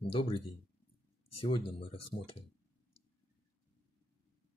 Добрый день! Сегодня мы рассмотрим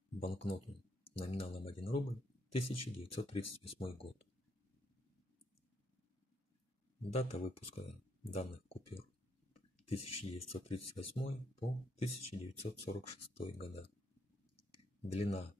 банкноту номиналом 1 рубль 1938 год. Дата выпуска данных купюр 1938 по 1946 года. Длина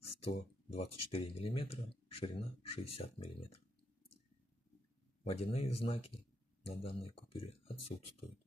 124 мм, ширина 60 мм. Водяные знаки на данной купюре отсутствуют.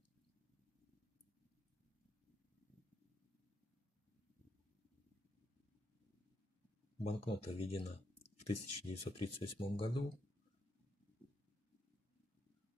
Банкнота введена в 1938 году,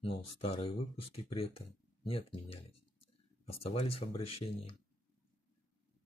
но старые выпуски при этом не отменялись, оставались в обращении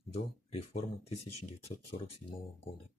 до реформы 1947 года.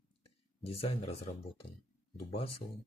Дизайн разработан Дубасовым,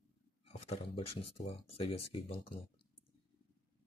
автором большинства советских банкнот.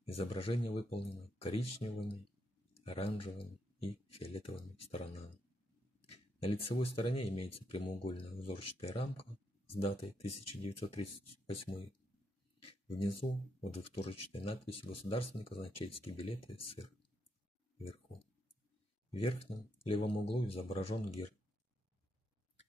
Изображение выполнено коричневыми, оранжевыми и фиолетовыми сторонами. На лицевой стороне имеется прямоугольная узорчатая рамка с датой 1938. Внизу в двухторочной надписи «Государственный казначейский билет СССР» вверху. В верхнем левом углу изображен герб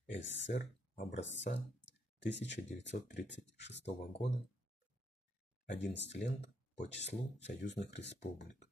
СССР образца 1936 года 11 лент по числу союзных республик.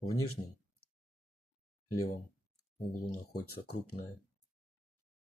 В нижнем левом углу находится крупная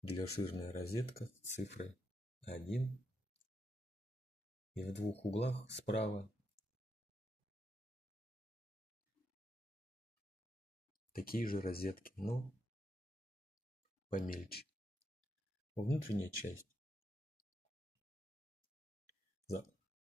гелиоширная розетка с цифрой 1. И в двух углах справа такие же розетки, но помельче. Внутренняя часть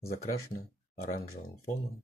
закрашена оранжевым фоном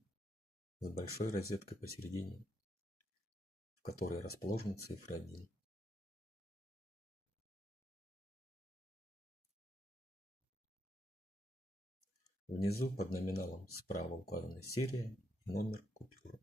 с большой розеткой посередине которой расположена цифра 1. Внизу под номиналом справа указаны серия и номер купюры.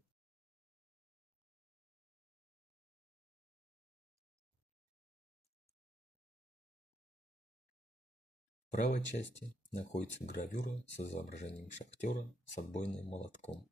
В правой части находится гравюра с изображением шахтера с отбойным молотком.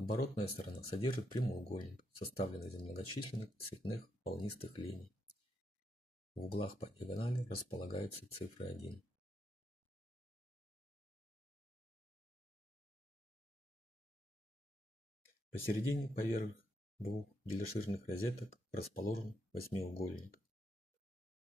Оборотная сторона содержит прямоугольник, составленный из многочисленных цветных волнистых линий. В углах по диагонали располагаются цифры 1. Посередине поверх двух гелеширных розеток расположен восьмиугольник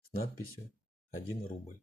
с надписью 1 рубль.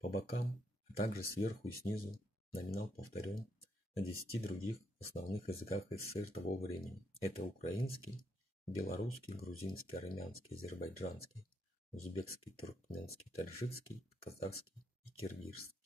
По бокам, а также сверху и снизу номинал повторен на 10 других основных языках СССР того времени. Это украинский, белорусский, грузинский, армянский, азербайджанский, узбекский, туркменский, таджикский, казахский и киргизский.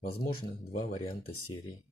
Возможны два варианта серии.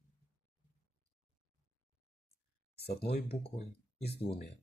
С одной буквой и с двумя.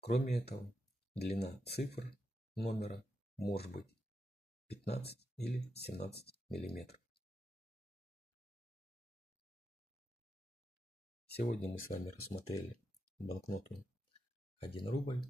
Кроме этого, Длина цифр номера может быть 15 или 17 миллиметров. Сегодня мы с вами рассмотрели банкноту 1 рубль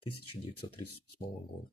1938 года.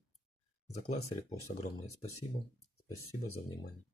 За класс репост огромное спасибо. Спасибо за внимание.